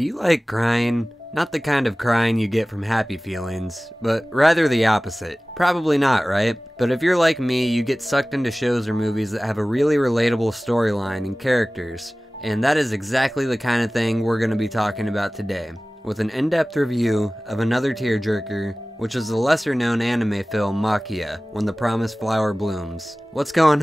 Do you like crying? Not the kind of crying you get from happy feelings, but rather the opposite. Probably not, right? But if you're like me, you get sucked into shows or movies that have a really relatable storyline and characters. And that is exactly the kind of thing we're going to be talking about today with an in-depth review of another tearjerker, which is the lesser-known anime film Maquia, When the Promised Flower Blooms. What's going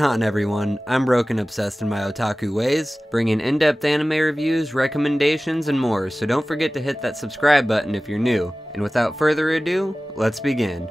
on everyone? I'm broken obsessed in my otaku ways, bringing in-depth anime reviews, recommendations, and more, so don't forget to hit that subscribe button if you're new. And without further ado, let's begin.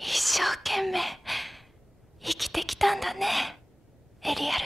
一生懸命生きてきたんだねエリアル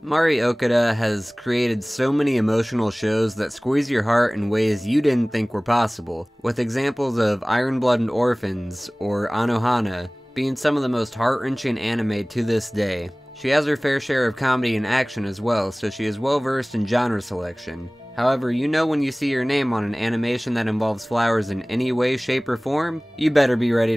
Mari Okada has created so many emotional shows that squeeze your heart in ways you didn't think were possible, with examples of Iron-Blooded Orphans or Anohana being some of the most heart-wrenching anime to this day. She has her fair share of comedy and action as well, so she is well versed in genre selection. However, you know when you see your name on an animation that involves flowers in any way, shape, or form, you better be ready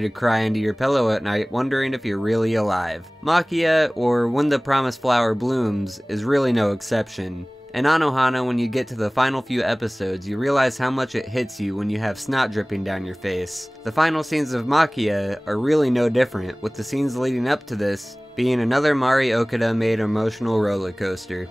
to cry into your pillow at night wondering if you're really alive. Maquia, or When the Promised Flower Blooms, is really no exception. In Anohana, when you get to the final few episodes, you realize how much it hits you when you have snot dripping down your face. The final scenes of Maquia are really no different, with the scenes leading up to this being another Mari Okada made emotional roller coaster.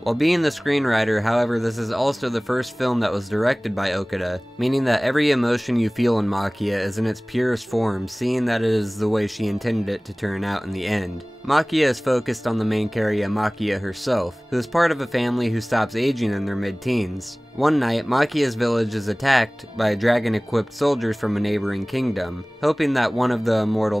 While being the screenwriter, however, this is also the first film that was directed by Okada, meaning that every emotion you feel in Maquia is in its purest form, seeing that it is the way she intended it to turn out in the end. Maquia is focused on the main character Maquia herself, who is part of a family who stops aging in their mid-teens. One night, Maquia's village is attacked by dragon-equipped soldiers from a neighboring kingdom, hoping that one of the immortal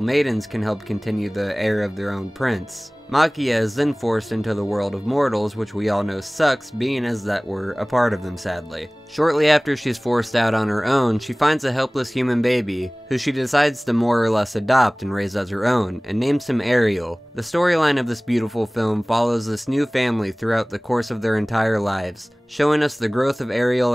maidens can help continue the heir of their own prince. Maquia is then forced into the world of mortals, which we all know sucks, being as that we're a part of them sadly. Shortly after she's forced out on her own, she finds a helpless human baby, who she decides to more or less adopt and raise as her own, and names him Ariel. The storyline of this beautiful film follows this new family throughout the course of their entire lives, showing us the growth of Ariel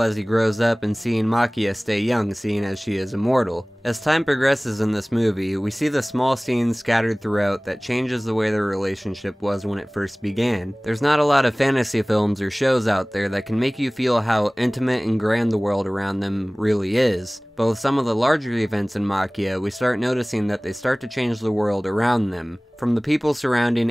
as he grows up and seeing Maquia stay young seeing as she is immortal. As time progresses in this movie, we see the small scenes scattered throughout that changes the way their relationship was when it first began. There's not a lot of fantasy films or shows out there that can make you feel how intimate and grand the world around them really is. But with some of the larger events in Maquia, we start noticing that they start to change the world around them. From the people surrounding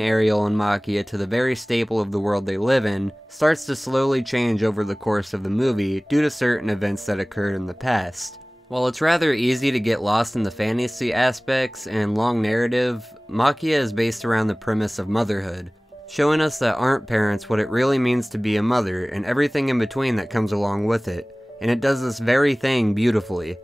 Ariel and Maquia to the very staple of the world they live in, starts to slowly change over the course of the movie due to certain events that occurred in the past. While it's rather easy to get lost in the fantasy aspects and long narrative, Maquia is based around the premise of motherhood, showing us that aren't parents what it really means to be a mother and everything in between that comes along with it and it does this very thing beautifully.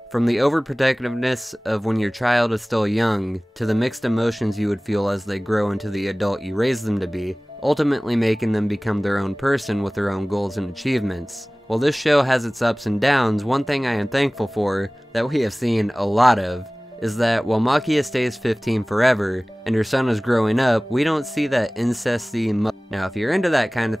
From the overprotectiveness of when your child is still young, to the mixed emotions you would feel as they grow into the adult you raise them to be, ultimately making them become their own person with their own goals and achievements. While this show has its ups and downs, one thing I am thankful for, that we have seen a lot of, is that while Maquia stays 15 forever, and her son is growing up, we don't see that incesty Now if you're into that kind of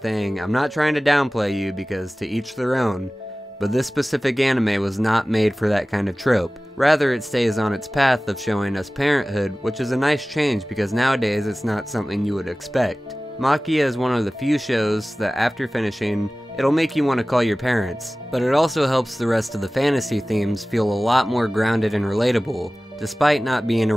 thing, I'm not trying to downplay you because to each their own, but this specific anime was not made for that kind of trope. Rather, it stays on its path of showing us parenthood, which is a nice change because nowadays it's not something you would expect. Maquia is one of the few shows that after finishing, it'll make you want to call your parents, but it also helps the rest of the fantasy themes feel a lot more grounded and relatable, despite not being a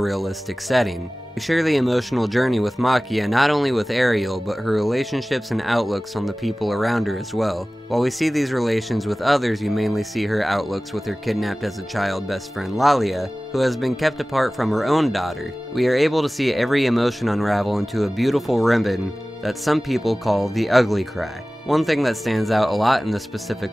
realistic setting. We share the emotional journey with Maquia not only with Ariel, but her relationships and outlooks on the people around her as well. While we see these relations with others, you mainly see her outlooks with her kidnapped as a child best friend Leilia, who has been kept apart from her own daughter. We are able to see every emotion unravel into a beautiful ribbon that some people call the ugly cry. One thing that stands out a lot in this specific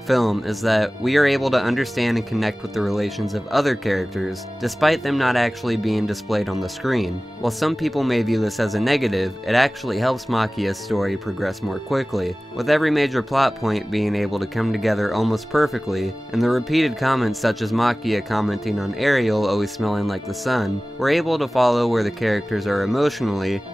film is that we are able to understand and connect with the relations of other characters, despite them not actually being displayed on the screen. While some people may view this as a negative, it actually helps Maquia's story progress more quickly, with every major plot point being able to come together almost perfectly, and the repeated comments such as Maquia commenting on Ariel always smelling like the sun, we're able to follow where the characters are emotionally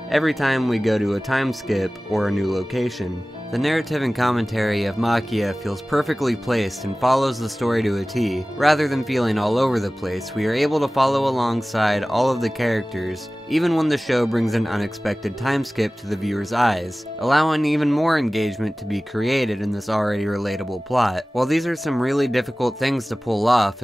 every time we go to a time skip or a new location. The narrative and commentary of Maquia feels perfectly placed and follows the story to a T. Rather than feeling all over the place, we are able to follow alongside all of the characters, even when the show brings an unexpected time skip to the viewer's eyes, allowing even more engagement to be created in this already relatable plot. While these are some really difficult things to pull off,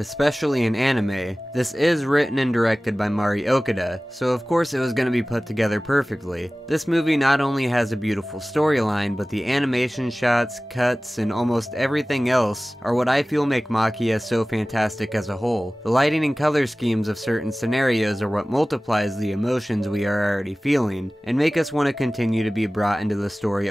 especially in anime, this is written and directed by Mari Okada, so of course it was going to be put together perfectly. This movie not only has a beautiful storyline, but the animation shots, cuts, and almost everything else are what I feel make Maquia so fantastic as a whole. The lighting and color schemes of certain scenarios are what multiplies the emotion emotions we are already feeling, and make us want to continue to be brought into the story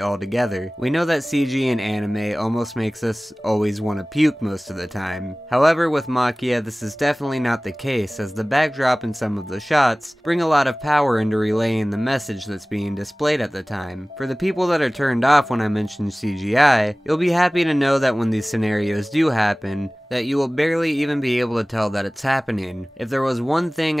altogether. We know that CG in anime almost makes us always want to puke most of the time. However, with Maquia, this is definitely not the case, as the backdrop in some of the shots bring a lot of power into relaying the message that's being displayed at the time. For the people that are turned off when I mention CGI, you'll be happy to know that when these scenarios do happen, that you will barely even be able to tell that it's happening. If there was one thing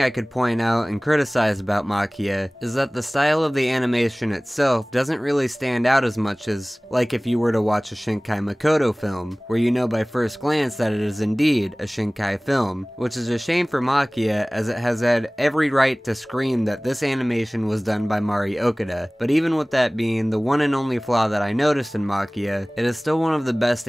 I could point out and criticize about Maquia, is that the style of the animation itself doesn't really stand out as much as like if you were to watch a Shinkai Makoto film, where you know by first glance that it is indeed a Shinkai film, which is a shame for Maquia as it has had every right to scream that this animation was done by Mari Okada, but even with that being the one and only flaw that I noticed in Maquia, it is still one of the best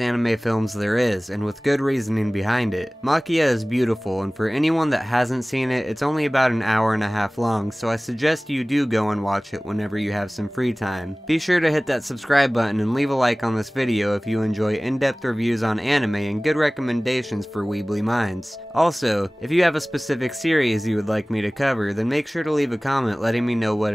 anime films there is, and with good reason reasoning behind it. Maquia is beautiful, and for anyone that hasn't seen it, it's only about an hour and a half long, so I suggest you do go and watch it whenever you have some free time. Be sure to hit that subscribe button and leave a like on this video if you enjoy in-depth reviews on anime and good recommendations for Weebly Minds. Also, if you have a specific series you would like me to cover, then make sure to leave a comment letting me know what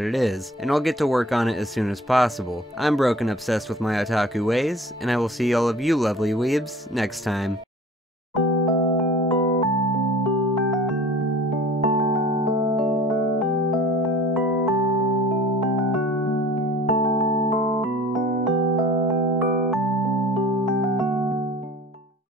it is, and I'll get to work on it as soon as possible. I'm broken obsessed with my otaku ways, and I will see all of you lovely weebs next time.